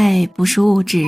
爱不是物质，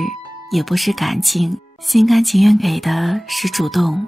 也不是感情，心甘情愿给的是主动，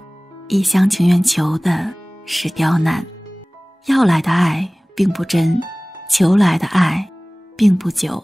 一厢情愿求的是刁难。要来的爱并不真，求来的爱并不久。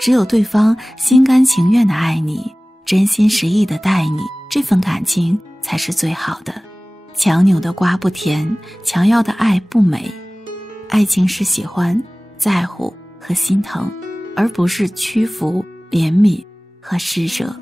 只有对方心甘情愿的爱你，真心实意的待你，这份感情才是最好的。强扭的瓜不甜，强要的爱不美。爱情是喜欢、在乎和心疼，而不是屈服、怜悯和施舍。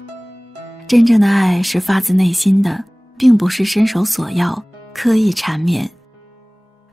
真正的爱是发自内心的，并不是伸手索要、刻意缠绵。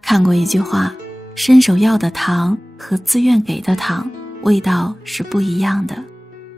看过一句话：伸手要的糖和自愿给的糖，味道是不一样的。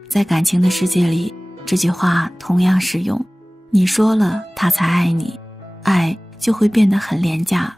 在感情的世界里，这句话同样适用。你说了，他才爱你。爱就会变得很廉价，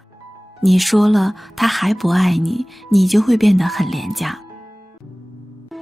你说了他还不爱你，你就会变得很廉价。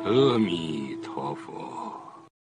阿弥佛。